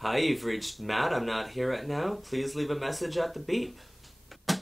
Hi, you've reached Matt. I'm not here right now. Please leave a message at the beep. No,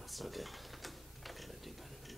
that's not good. Gotta do better than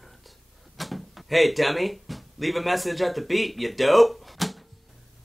that. Hey, dummy. Leave a message at the beep, you dope.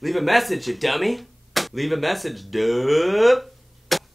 Leave a message, you dummy. Leave a message, dope.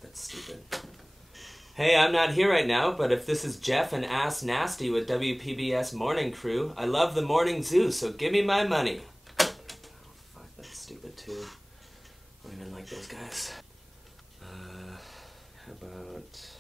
That's stupid. Hey, I'm not here right now, but if this is Jeff and Ass Nasty with WPBS Morning Crew, I love the morning zoo, so give me my money. Oh, fuck, that's stupid too. I don't even like those guys. Uh, how about.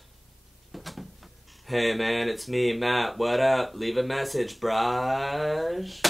Hey man, it's me, Matt. What up? Leave a message, Braj.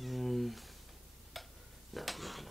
Hmm. No, no,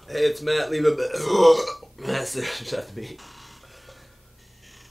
no. Hey, it's Matt. Leave a me- message at me.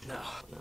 No, no.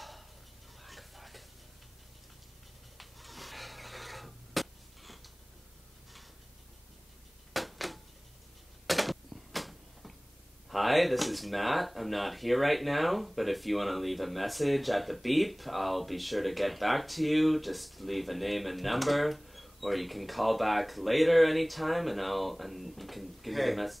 Hi, this is Matt. I'm not here right now, but if you want to leave a message at the beep, I'll be sure to get back to you. Just leave a name and number, or you can call back later anytime, and I'll and you can give me Hey. the mess.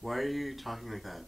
Why are you talking like that?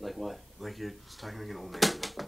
Like what? Like you're just talking like an old man.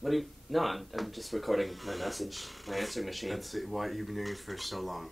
What do you? No, I'm, I'm just recording my message, my answering machine. That's it. why you've been doing it for so long.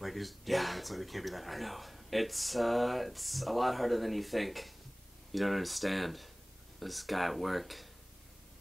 Like it's Yeah. it's like it can't be that I hard. know. It's uh, it's a lot harder than you think. You don't understand. This guy at work,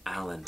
Alan.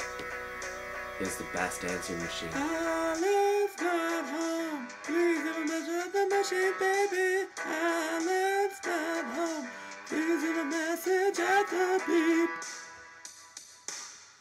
He has the best answering machine. Alan's not home. Please leave a message at the machine, baby. Alan's not home. Please leave a message at the beep.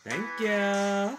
Thank you.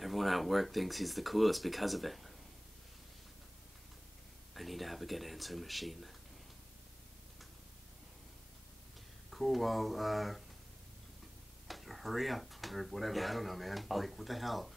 Everyone at work thinks he's the coolest because of it. I need to have a good answering machine. Cool. Well, uh, hurry up or whatever. Yeah. I don't know, man. I'll- Like what the hell?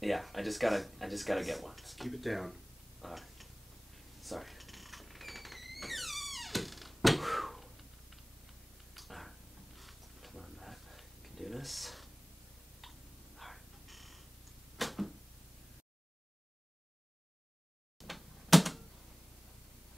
Yeah, I just gotta, I just gotta get one. Just keep it down. Alright. Sorry. Alright. Come on, Matt. You can do this.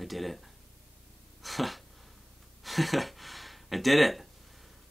I did it. I did it.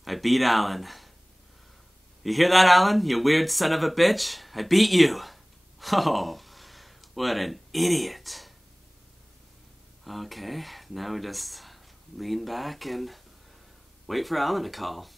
I beat Alan. You hear that, Alan? You weird son of a bitch? I beat you. Oh, what an idiot. Okay, now we just lean back and wait for Alan to call.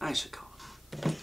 I should call him.